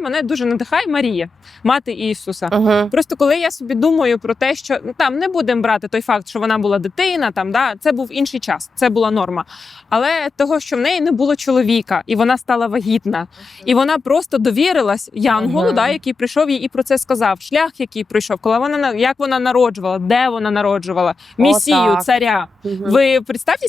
Мене дуже надихає Марія, мати Ісуса. Угу. Просто коли я собі думаю про те, що ну, там не будемо брати той факт, що вона була дитина, там да це був інший час, це була норма. Але того, що в неї не було чоловіка, і вона стала вагітна, і вона просто довірилась Янголу, Мгм. да, який прийшов їй і про це сказав. Шлях, який прийшов, коли вона на- як вона народжувала, де вона народжувала, місію так. царя. Ви представте,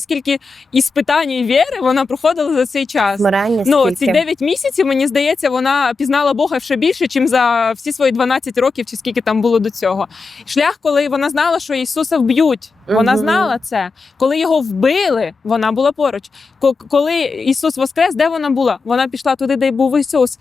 скільки іспитань і віри вона проходила за цей час. Смирення Ну, ці 9 місяців, мені здається, вона пізнала Бога ще більше, ніж за всі свої 12 років, чи скільки там було до цього. Шлях, коли вона знала, що Ісуса вб'ють. Вона знала це. Коли його вбили, вона була поруч. Ко- Коли Ісус воскрес, де вона була? Вона пішла туди, де був Ісус.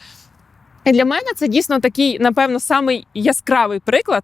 І для мене це дійсно такий, напевно, самий яскравий приклад.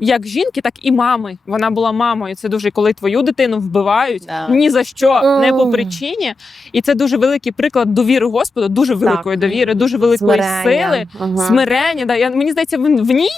Як жінки, так і мами. Вона була мамою. Це дуже коли твою дитину вбивають Да. ні за що, не по причині. І це дуже великий приклад довіри Господу, дуже великої довіри, дуже великої Смирення. сили, Мгм. смирення. Да. Я, мені здається, в, в ній.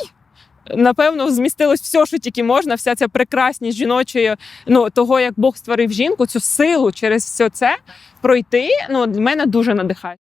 Напевно, змістилось все, що тільки можна, вся ця прекрасність жіночої, ну того, як Бог створив жінку, цю силу через все це пройти. Ну для мене дуже надихає.